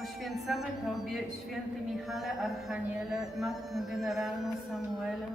Poświęcamy Tobie, święty Michale Archaniele, Matkę Generalną Samuelę,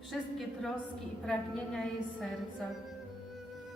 wszystkie troski i pragnienia jej serca.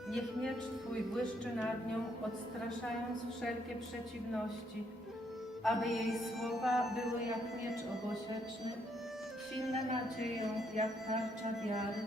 Niech miecz Twój błyszczy nad nią, odstraszając wszelkie przeciwności, aby jej słowa były jak miecz obosieczny, silne nadzieją jak tarcza wiary,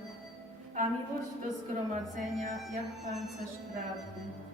a miłość do zgromadzenia jak pancerz prawdy.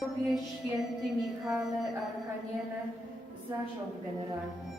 Tobie, święty Michale, Archaniele, zarząd generalny,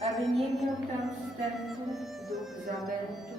aby nie miał tam wstępu duch zamętu,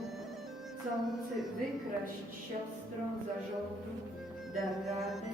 chcący wykraść siostrą zarządu dar rady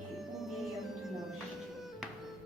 i umiejętności.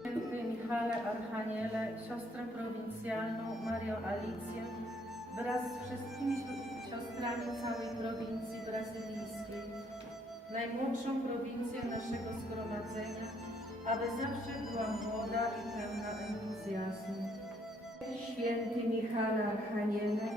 Święty Michale Archaniele, siostrę prowincjalną Marią Alicję wraz z wszystkimi siostrami całej prowincji brazylijskiej, najmłodszą prowincję naszego zgromadzenia, aby zawsze była młoda i pełna entuzjazmu. Święty Michale, Archaniele,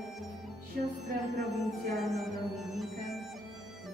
siostrę prowincjalną Dominikę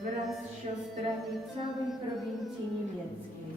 wraz z siostrami całej prowincji niemieckiej,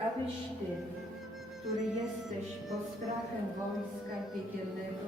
abyś Ty, który jesteś postrachem wojska piekielnego,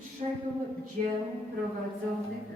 strzegł dzieł prowadzonych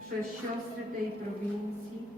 przez siostry tej prowincji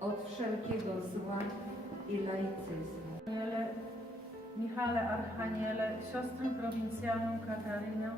od wszelkiego zła i laicyzmu. Archaniele, Michale Archaniele, siostrę prowincjalną Katarynę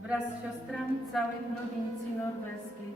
wraz z siostrami całej prowincji norweskiej,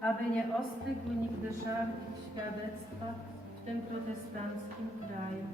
aby nie ostygł nigdy żar świadectwa w tym protestanckim kraju.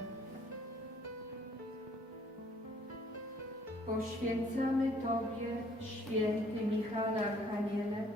Poświęcamy Tobie, święty Michale Archaniele,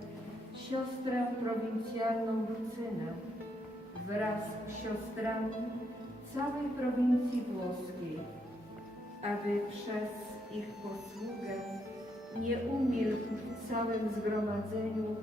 siostrę prowincjalną Lucynę wraz z siostrami całej prowincji włoskiej, aby przez ich posługę nie umilkł w całym zgromadzeniu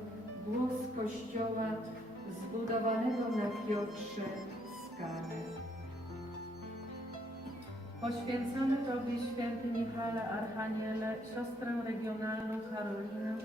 głos Kościoła zbudowanego na Piotrze skale. Poświęcamy Tobie, święty Michale Archaniele, siostrę regionalną Karolinę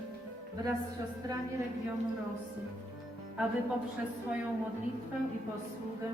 wraz z siostrami regionu Rosji, aby poprzez swoją modlitwę i posługę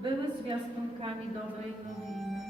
były zwiastunkami dobrej nowiny.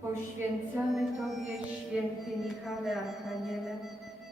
Poświęcamy Tobie, święty Michale Archaniele,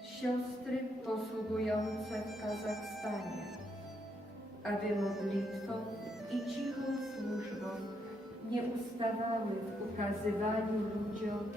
siostry posługujące w Kazachstanie, aby modlitwą i cichą służbą nie ustawały w ukazywaniu ludziom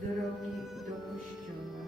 drogi do Kościoła.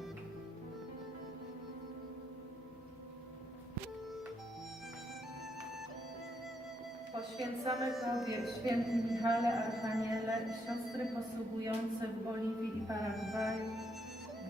Poświęcamy Tobie, święty Michale Archaniele, siostry posługujące w Boliwii i Paragwaju,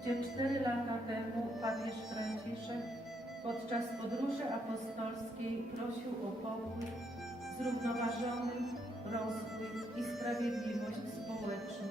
gdzie cztery lata temu papież Franciszek podczas podróży apostolskiej prosił o pokój, zrównoważony rozwój i sprawiedliwość społeczną.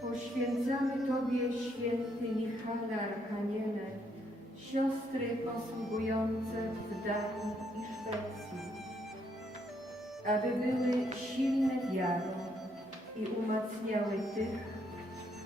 Poświęcamy Tobie, święty Michale Archaniele, siostry posługujące w Danii i Szwecji, aby były silne wiarą i umacniały tych,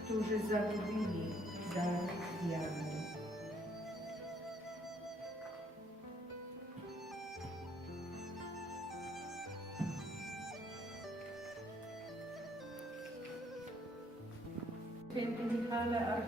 którzy zagubili dar wiary.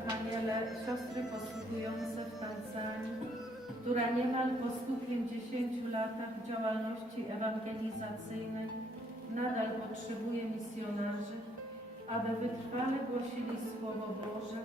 Archaniele, siostry posługujące w Tanzanii, która niemal po 150 latach działalności ewangelizacyjnej nadal potrzebuje misjonarzy, aby wytrwale głosili Słowo Boże,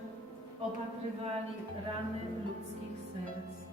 opatrywali rany ludzkich serc.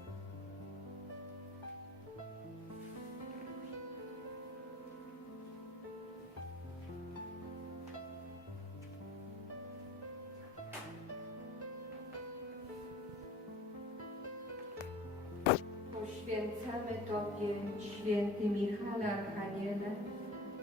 Poświęcamy Tobie, święty Michale Archaniele,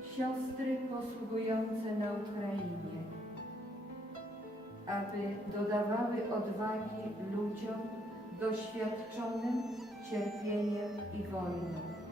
siostry posługujące na Ukrainie, aby dodawały odwagi ludziom doświadczonym cierpieniem i wojną.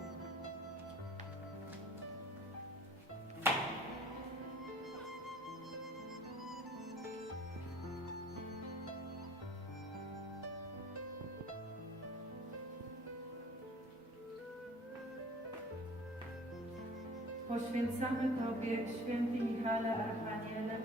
Poświęcamy Tobie, święty Michale Archaniele,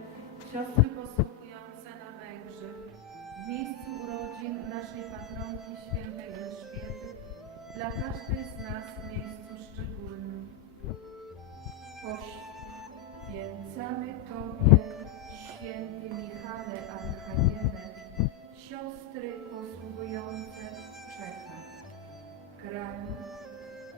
siostry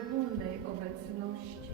szczególnej obecności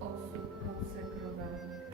osób konsekrowanych.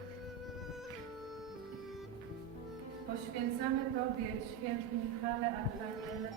Poświęcamy Tobie, święty Michale Archaniele,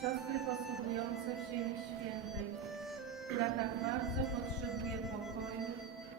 siostry posługujące w Ziemi Świętej, która tak bardzo potrzebuje pokoju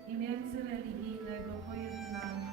i międzyreligijnego pojednania.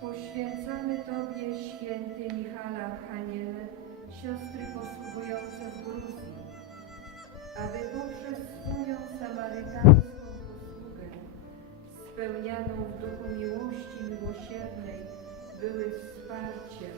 Poświęcamy Tobie, święty Michale Archaniele, siostry posługujące w Gruzji, aby poprzez swoją samarytańską posługę, spełnianą w duchu miłości miłosiernej, były wsparciem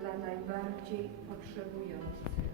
dla najbardziej potrzebujących.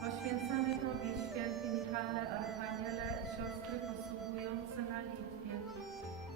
Poświęcamy Tobie, święty Michale Archaniele, siostry posługujące na Litwie,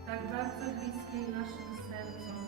tak bardzo bliskiej naszym sercom,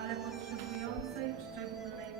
ale potrzebującej szczególnej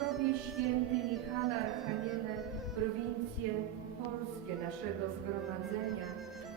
Tobie, święty Michale Archaniele, prowincje polskie naszego zgromadzenia,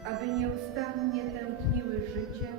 aby nieustannie tętniły życiem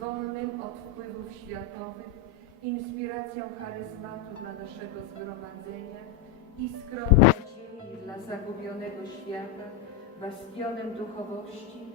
wolnym od wpływów światowych, inspiracją charyzmatu dla naszego zgromadzenia, iskrą nadziei dla zagubionego świata, bastionem duchowości,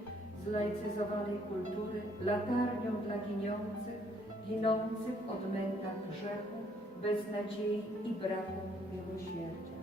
zlaicyzowanej kultury, latarnią dla giniących, ginących od męka grzechu, beznadziei i braku miłosierdzia.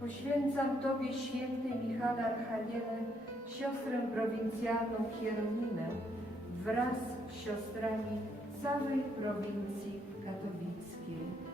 Poświęcam Tobie, święty Michale Archaniele, siostrę prowincjalną Hieronimę wraz z siostrami całej prowincji katowickiej.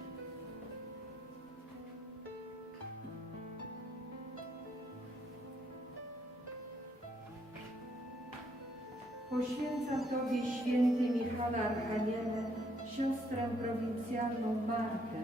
Poświęcam Tobie, święty Michale Archaniele, siostrę prowincjalną Martę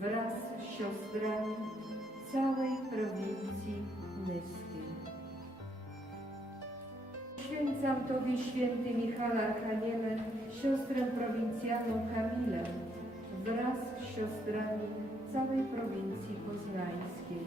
wraz z siostrami całej prowincji Nyskiej. Poświęcam Tobie, święty Michale Archaniele, siostrę prowincjalną Kamilę wraz z siostrami całej prowincji poznańskiej.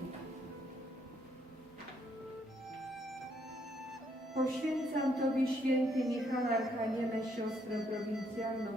Poświęcam Tobie, święty Michale Archaniele, siostrę prowincjalną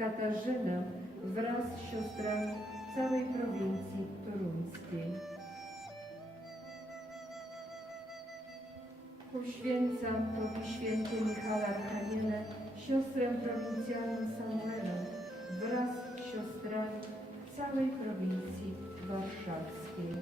Katarzynę wraz z siostrami całej prowincji toruńskiej. Poświęcam Tobie, święty Michale Archaniele, siostrę prowincjalną Samuelę wraz z siostrami całej prowincji warszawskiej.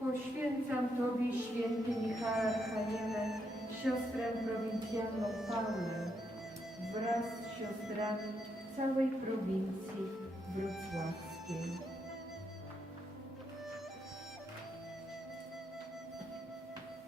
Poświęcam Tobie, święty Michale Archaniele, siostrę prowincjalną Paulę wraz z siostrami całej prowincji wrocławskiej.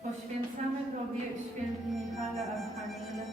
Poświęcamy Tobie, święty Michale Archaniele,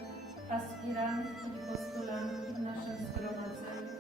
aspirantki i postulantki w naszym zgromadzeniu,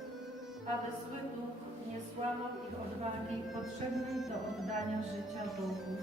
aby zły duch nie złamał ich odwagi potrzebnej do oddania życia Bogu.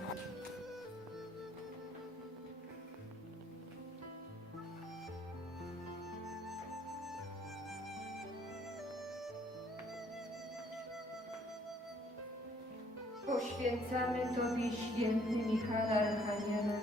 Poświęcamy Tobie, święty Michale Archaniele,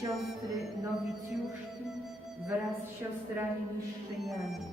siostry nowicjuszki wraz z siostrami mistrzyniami,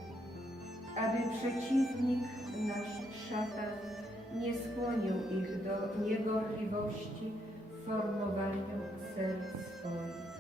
aby przeciwnik nasz szatan nie skłonił ich do niegorliwości w formowaniu serc swoich.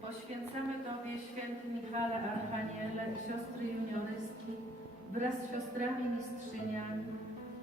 Poświęcamy Tobie, święty Michale Archaniele, siostry juniorystki wraz z siostrami mistrzyniami,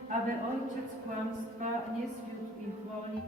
aby Ojciec kłamstwa nie zwiódł ich woli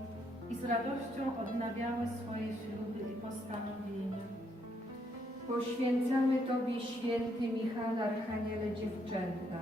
i z radością odnawiały swoje śluby i postanowienia. Poświęcamy Tobie, święty Michale Archaniele, dziewczęta,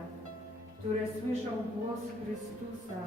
które słyszą głos Chrystusa,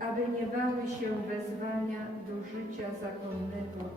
aby nie bały się wezwania do życia życia zakonnego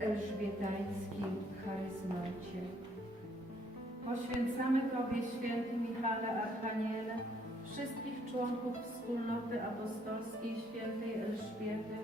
elżbietańskim charyzmacie. Poświęcamy Tobie, święty Michale Archaniele, wszystkich członków wspólnoty apostolskiej świętej Elżbiety,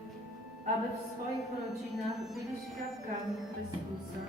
aby w swoich rodzinach byli świadkami Chrystusa.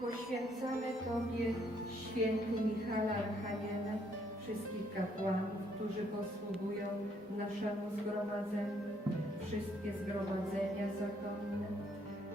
Poświęcamy Tobie, święty Michale Archaniele, wszystkich kapłanów, którzy posługują naszemu zgromadzeniu, wszystkie zgromadzenia zakonne,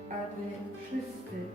aby wszyscy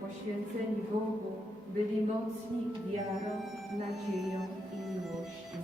poświęceni Bogu byli mocni wiarą, nadzieją i miłością.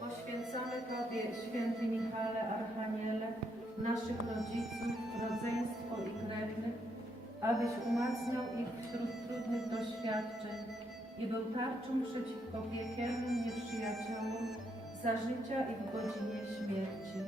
Poświęcamy Tobie, święty Michale Archaniele, naszych rodziców, rodzeństwo i krewnych, abyś umacniał ich wśród trudnych doświadczeń i był tarczą przeciwko piekielnym nieprzyjaciołom za życia i w godzinie śmierci.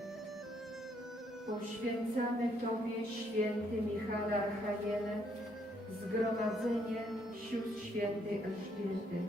Poświęcamy Tobie, święty Michale Archaniele, zgromadzenie sióstr świętej Elżbiety,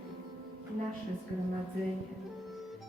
nasze zgromadzenie,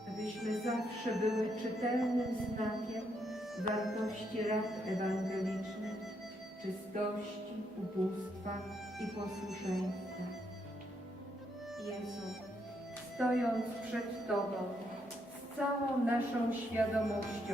abyśmy zawsze były czytelnym znakiem wartości rad ewangelicznych, czystości, ubóstwa i posłuszeństwa. Jezu, stojąc przed Tobą z całą naszą świadomością,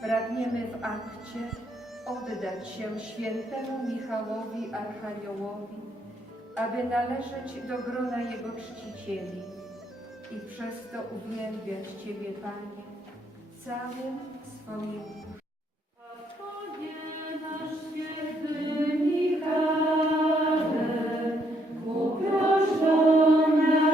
pragniemy w akcie oddać się świętemu Michałowi Archaniołowi, aby należeć do grona Jego czcicieli i przez to uwielbiać Ciebie, Panie, całym swoim